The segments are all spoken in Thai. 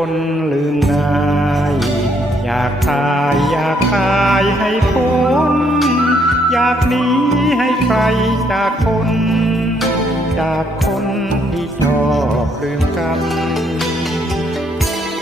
คนลืมนาย อยากตายอยากตายให้พ้น อยากหนีให้ไกลจากคน จากคนที่ชอบลืมกัน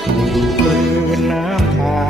อยู่กลืนน้ำตา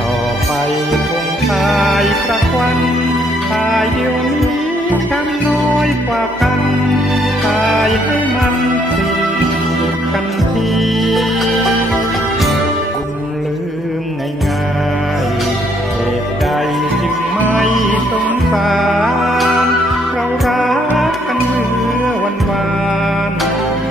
ต่อไปคงตายสักวัน ตายเดี๋ยวนี้ช้ำน้อยกว่ากัน ส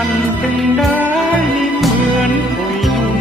มันถึงได้นิ่มเหมือนปุยนุ่น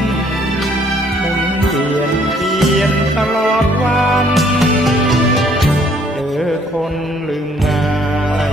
หมุนเปลี่ยนเปลี่ยนตลอดวันเจอคนลืมง่าย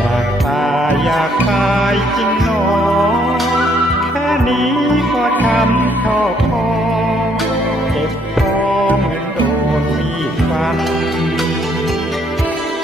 อยากตายอยากตายจริงหนอแค่นี้ก็ช้ำชอบพอเจ็บคอเหมือนโดนมีดฟัน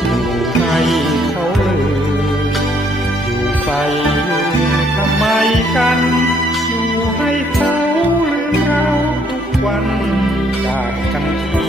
อยู่ให้ จากกันที